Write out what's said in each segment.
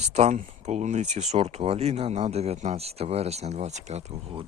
Стан полуниці сорту Аліна на 19 вересня 25 року.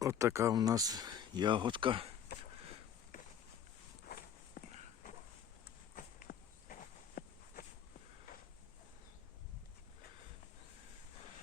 От така у нас ягодка.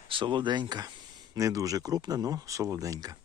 Солоденька. Не дуже крупна, але солоденька.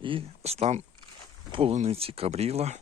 І стан полуниці кабріла.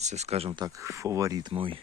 Це, скажімо так, фаворит мой.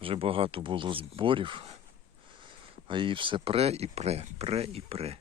Вже багато було зборів, а її все пре і пре, пре і пре.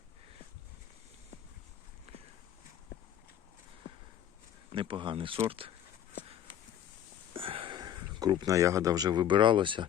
Непоганий сорт. Крупна ягода вже вибиралася,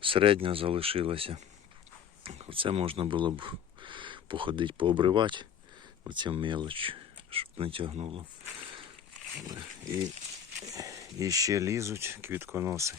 середня залишилася. Оце можна було б походити, пообривати. Оця мелоч, щоб не тягнуло. І, і ще лізуть квітконоси.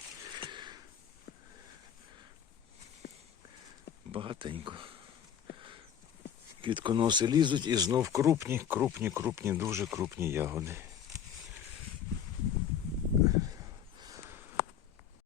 Багатенько. Квітконоси лізуть і знов крупні, крупні, крупні, дуже крупні ягоди.